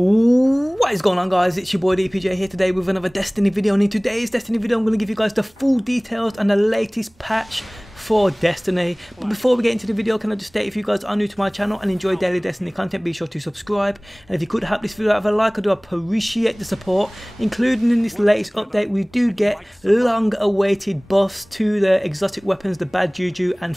What is going on guys, it's your boy DPJ here today with another Destiny video. And in today's Destiny video I'm going to give you guys the full details and the latest patch for Destiny. But before we get into the video, can I just state if you guys are new to my channel and enjoy daily Destiny content, be sure to subscribe. And if you could help this video out with a like, I do appreciate the support. Including in this latest update, we do get long awaited buffs to the exotic weapons, the Bad Juju and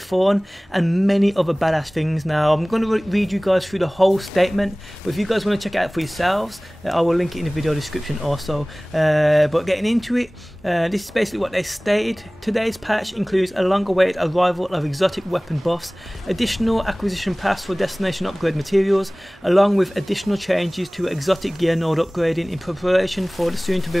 Thorn, and many other badass things. Now, I'm going to re read you guys through the whole statement, but if you guys want to check it out for yourselves, uh, I will link it in the video description also. Uh, but getting into it, uh, this is basically what they stated. Today's patch includes a long arrival of exotic weapon buffs, additional acquisition paths for destination upgrade materials, along with additional changes to exotic gear node upgrading in preparation for the soon to be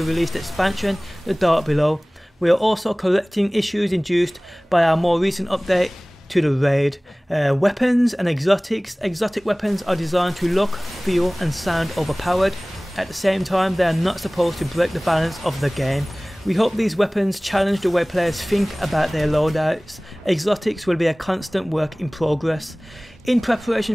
released expansion, The Dark Below. We are also correcting issues induced by our more recent update to the raid. Uh, weapons and exotics. Exotic weapons are designed to look, feel and sound overpowered. At the same time they are not supposed to break the balance of the game. We hope these weapons challenge the way players think about their loadouts. Exotics will be a constant work in progress. In preparation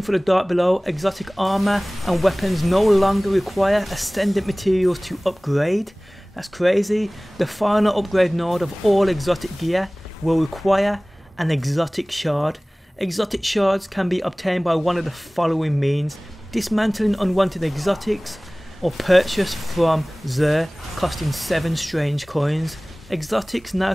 for the Dark Below, exotic armour and weapons no longer require ascendant materials to upgrade. That's crazy. The final upgrade node of all exotic gear will require an exotic shard. Exotic shards can be obtained by one of the following means. Dismantling unwanted exotics, or purchase from Xur costing 7 strange coins. Exotics now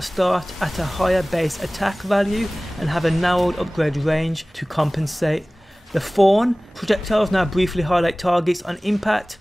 start at a higher base attack value and have a narrowed upgrade range to compensate. The Thorn, projectiles now briefly highlight targets on impact.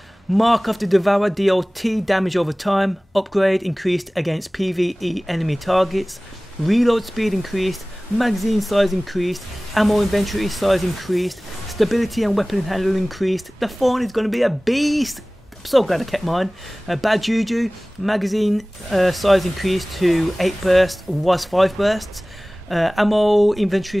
Mark of the Devourer DOT damage over time, upgrade increased against PvE enemy targets. Reload speed increased, magazine size increased, ammo inventory size increased, stability and weapon handling increased. The Thorn is going to be a beast. I'm so glad I kept mine. Uh, Bad Juju, magazine uh, size increased to 8 bursts, was 5 bursts. Uh, ammo inventory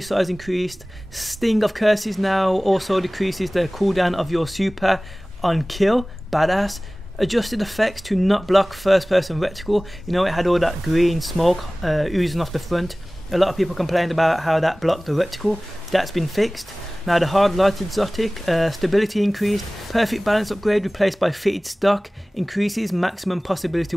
size increased. String of Curses now also decreases the cooldown of your super on kill. Badass adjusted effects to not block first person reticle. You know, it had all that green smoke uh, oozing off the front. A lot of people complained about how that blocked the reticle. That's been fixed. Now the hard light exotic, uh, stability increased, perfect balance upgrade replaced by fitted stock, increases maximum possibility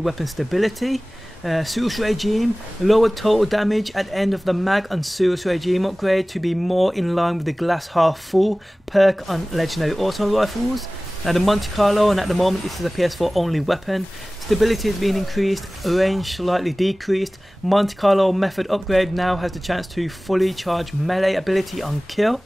weapon stability, uh, regime, lowered total damage at end of the mag on Suros Regime upgrade to be more in line with the glass half full perk on legendary auto rifles, now the Monte Carlo, and at the moment this is a PS4 only weapon. Stability has been increased, range slightly decreased. Monte Carlo method upgrade now has the chance to fully charge melee ability on kill.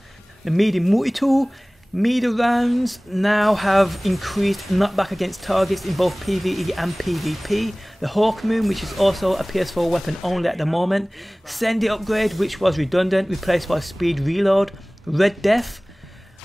The medium multi-tool, meter rounds now have increased knockback against targets in both PvE and PvP. The Hawk Moon, which is also a PS4 weapon only at the moment. Send It upgrade, which was redundant, replaced by speed reload. Red Death,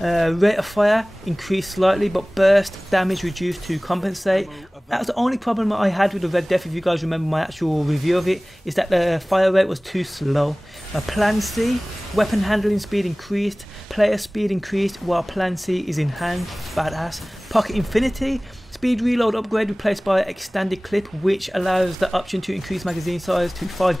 uh, rate of fire increased slightly, but burst damage reduced to compensate. That was the only problem I had with the Red Death, if you guys remember my actual review of it, is that the fire rate was too slow. Uh, plan C, weapon handling speed increased, player speed increased while Plan C is in hand, badass. Pocket Infinity, speed reload upgrade replaced by extended clip which allows the option to increase magazine size to 5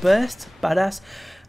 bursts, badass.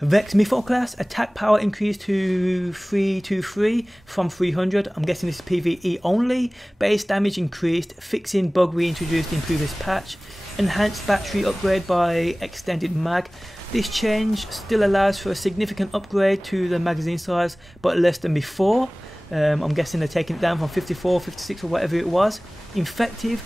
Vex Mythoclast, attack power increased to 323 from 300. I'm guessing this is PvE only. Base damage increased, fixing bug reintroduced in previous patch. Enhanced battery upgrade by extended mag. This change still allows for a significant upgrade to the magazine size, but less than before. Um, I'm guessing they're taking it down from 54, 56 or whatever it was. Invective,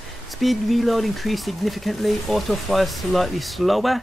speed reload increased significantly, auto fire slightly slower.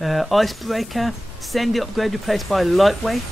Uh, Icebreaker, Send It upgrade replaced by Lightweight,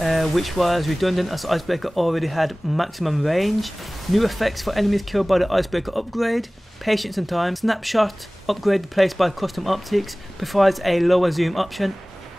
uh, which was redundant as Icebreaker already had maximum range. New effects for enemies killed by the Icebreaker upgrade. Patience and time. Snapshot upgrade replaced by Custom Optics provides a lower zoom option.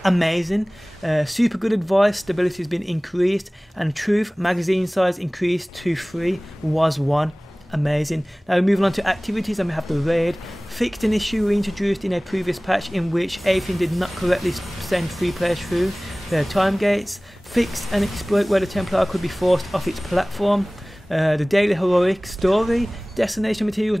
Amazing. Uh, super good advice, stability has been increased and truth, magazine size increased to 3 was 1 amazing. Now moving on to activities and we have the raid. Fixed an issue reintroduced in a previous patch in which Atheon did not correctly send free players through their time gates. Fixed an exploit where the Templar could be forced off its platform. Uh, the Daily Heroic story. Destination materials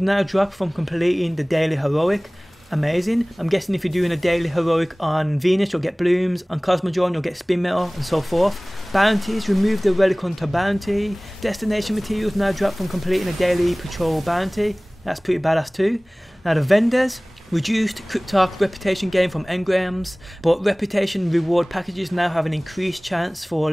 now drop from completing the Daily Heroic. Amazing. I'm guessing if you're doing a daily heroic on Venus, you'll get blooms. On Cosmodrome, you'll get spin metal and so forth. Bounties, remove the relic hunter bounty. Destination materials now drop from completing a daily patrol bounty. That's pretty badass too. Now the vendors, Reduced Cryptarch reputation gain from engrams, but reputation reward packages now have an increased chance for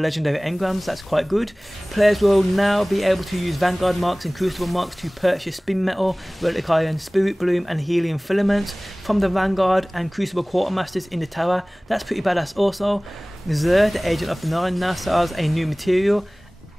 legendary engrams, that's quite good. Players will now be able to use Vanguard marks and Crucible marks to purchase Spin Metal, Relic Iron, Spirit Bloom and Helium Filaments from the Vanguard and Crucible Quartermasters in the tower, that's pretty badass also. Xur, the Agent of the Nine, now sells a new material,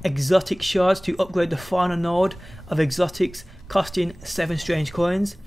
exotic shards to upgrade the final node of exotics costing 7 strange coins.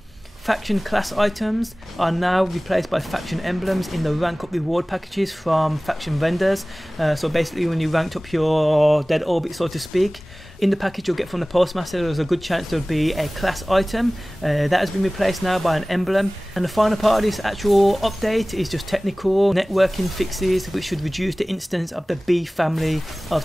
Faction class items are now replaced by faction emblems in the rank up reward packages from faction vendors. Uh, so basically when you ranked up your dead orbit so to speak, in the package you'll get from the postmaster there's a good chance there'll be a class item. Uh, that has been replaced now by an emblem. And the final part of this actual update is just technical networking fixes which should reduce the instance of the B family of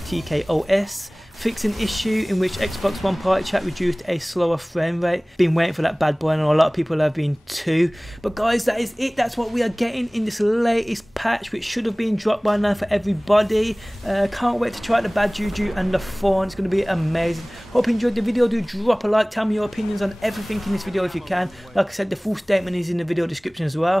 TKOS fix an issue in which Xbox One Party Chat reduced a slower frame rate. Been waiting for that bad boy and a lot of people have been too. But guys, that is it. That's what we are getting in this latest patch, which should have been dropped by now for everybody. Uh, can't wait to try the bad juju and the Thorn. It's going to be amazing. Hope you enjoyed the video. Do drop a like. Tell me your opinions on everything in this video if you can. Like I said, the full statement is in the video description as well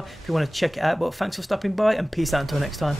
if you want to check it out. But thanks for stopping by and peace out until next time.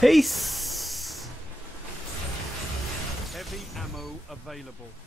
Peace! Available.